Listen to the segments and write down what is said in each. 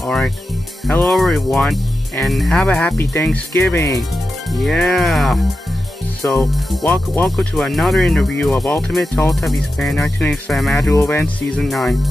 Alright, hello everyone, and have a happy Thanksgiving. Yeah. So, welcome, welcome to another interview of Ultimate Teletubbies Fan 1997 Magical Event Season 9.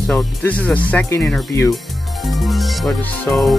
So, this is a second interview. But so,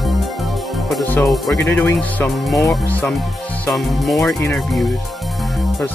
but so we're gonna doing some more, some, some more interviews.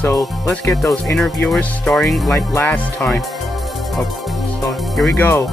So, let's get those interviewers starting like last time. Oh, so, here we go.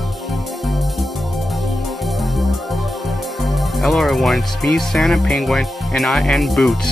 Hello everyone, it's me, Santa Penguin, and I and Boots.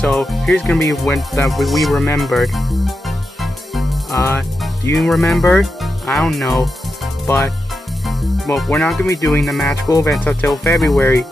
So here's gonna be when that we remembered. Uh, do you remember? I don't know, but well, we're not gonna be doing the magical events until February.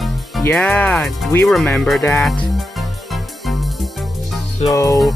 Yeah, we remember that. So,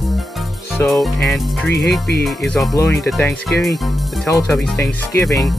so, and Tree Higby is uploading the Thanksgiving, the Teletubbies Thanksgiving.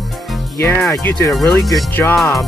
Yeah, you did a really good job.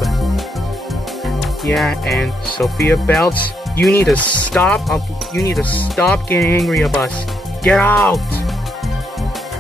Yeah, and Sophia Belts, you need to stop. You need to stop getting angry at us. Get out.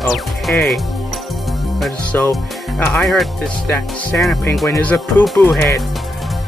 Okay. So, uh, I heard this that Santa Penguin is a poo poo head.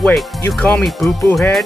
Wait, you call me poo poo head?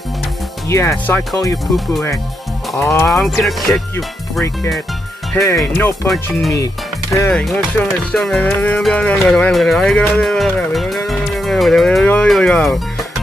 Yes, I call you poo poo head. Oh, I'm gonna kick you, freakhead. Hey, no punching me. Hey,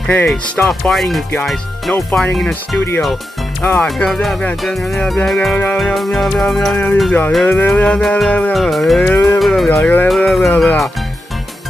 Hey, stop fighting, you guys. No fighting in the studio. Ah,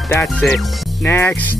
that's it. Next.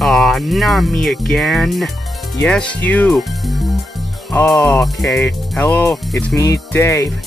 Aw, not me again. Yes, you. Oh, okay. Hello, it's me, Dave.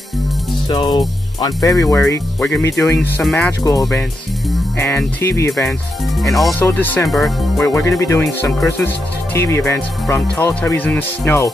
So, on February, we're going to be doing some magical events and TV events. And also December, where we're going to be doing some Christmas TV events from Teletubbies in the Snow.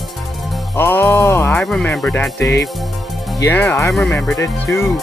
Oh, I remember that, Dave. Yeah, I remembered it too.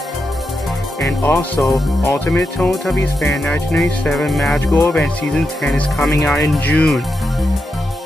And also, Ultimate Teletubbies Fan 1997 Magical Event Season 10 is coming out in June.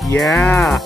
Yeah.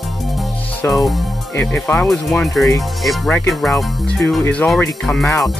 So, if, if I was wondering if Wreck-It Ralph 2 is already come out,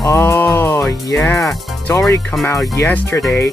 Oh yeah, it's already come out yesterday.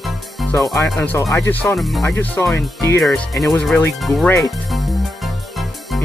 So I and so I just saw them. I just saw in theaters, and it was really great.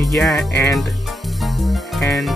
Yeah, and and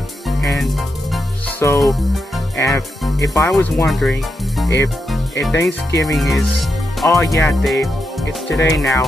and so if if I was wondering if if Thanksgiving is oh yeah Dave, it's today now.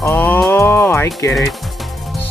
Oh, I get it.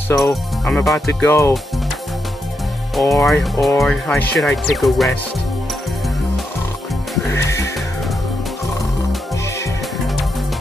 So I'm about to go. Or or I should I take a rest?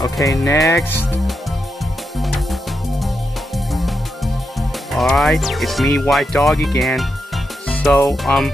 Okay, next. Alright, it's me, White Dog again. So, um,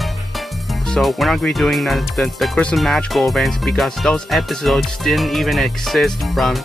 so we're not going to be doing the, the, the Christmas Magical events because those episodes didn't even exist from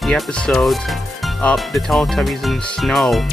the episodes of the Teletubbies in Snow.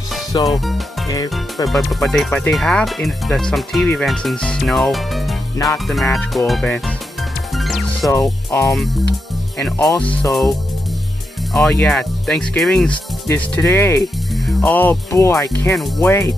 So, if, but, but, but, they, but they have in the, some TV events in Snow, not the magical events. So, um, and also, oh yeah, Thanksgiving is today. Oh boy, I can't wait.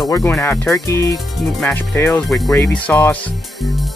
So we're going to have turkey, mashed potatoes with gravy sauce,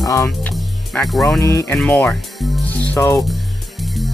um, macaroni, and more. So,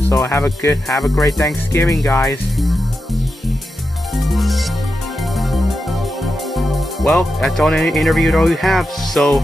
so have a good, have a great Thanksgiving, guys. Well, that's all the interview that we have. So,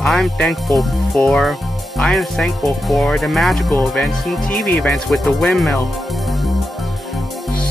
I'm thankful for I am thankful for the magical events and TV events with the windmill.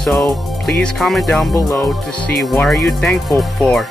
So please comment down below to see what are you thankful for.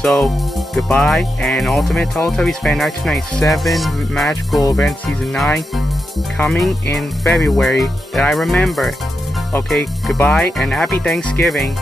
So goodbye and Ultimate Teletubbies Fan 1997 Magical Event Season 9 coming in February that I remember. Okay, goodbye and happy Thanksgiving.